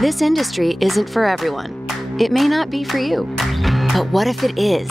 This industry isn't for everyone. It may not be for you. But what if it is?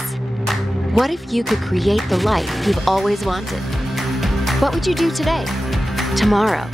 What if you could create the life you've always wanted? What would you do today? Tomorrow?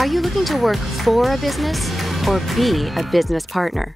Are you looking to work for a business or be a business partner?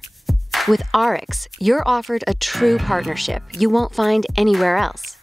With ARIIX, you're offered a true partnership you won't find anywhere else.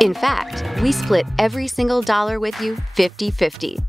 In fact, we split every single dollar with you 50 50.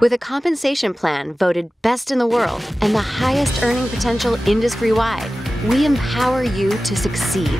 With a compensation plan voted best in the world and the highest earning potential industry wide, we empower you to succeed.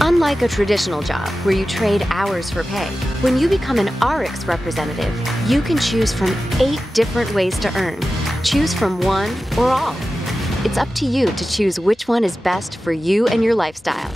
Unlike a traditional job where you trade hours for pay, when you become an ARIIX representative, you can choose from eight different ways to earn. Choose from one or all. It's up to you to choose which one is best for you and your lifestyle.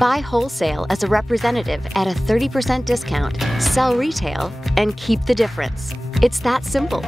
Buy wholesale as a representative at a 30% discount, sell retail, and keep the difference. It's that simple.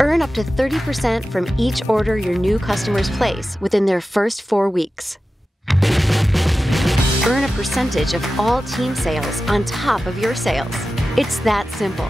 Earn up to 30% from each order your new customers place within their first four weeks. Earn a percentage of all team sales on top of your sales. It's that simple.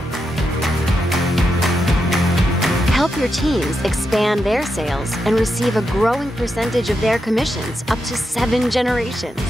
Help your teams expand their sales and receive a growing percentage of their commissions up to seven generations.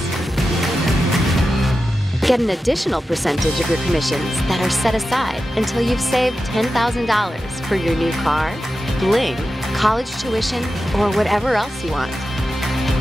Get an additional percentage of your commissions that are set aside until you've saved $10,000 for your new car, bling, college tuition, or whatever else you want.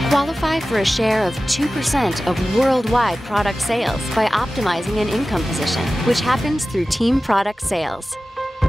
Qualify for a share of 2% of worldwide product sales by optimizing an income position, which happens through Team Product Sales.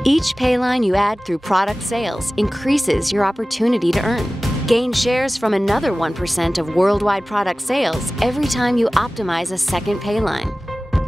Each pay line you add through product sales increases your opportunity to earn. Gain shares from another 1% of worldwide product sales every time you optimize a second pay line.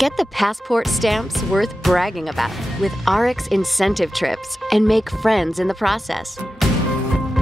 Get the passport stamps worth bragging about with ARIIX incentive trips and make friends in the process.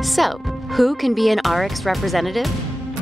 So, who can be an ARIIX representative?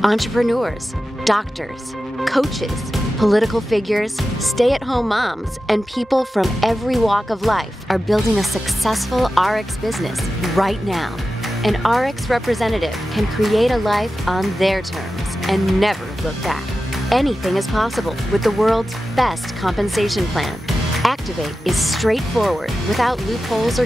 Entrepreneurs, doctors, coaches, political figures, stay at home moms, and people from every walk of life are building a successful ARIIX business right now. An ARIIX representative can create a life on their terms and never look back. Anything is possible with the world's best compensation plan. Activate is straightforward without loopholes or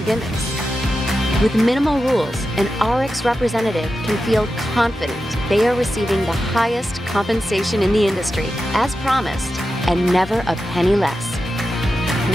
gimmicks. With minimal rules, an ARIIX representative can feel confident they are receiving the highest compensation in the industry, as promised, and never a penny less.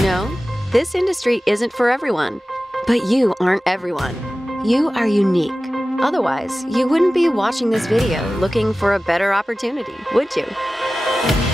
No, this industry isn't for everyone. But you aren't everyone. You are unique. Otherwise, you wouldn't be watching this video looking for a better opportunity, would you?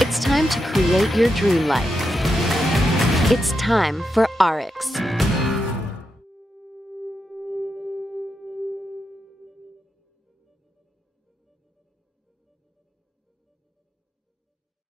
It's time to create your dream life. It's time for ARIIX.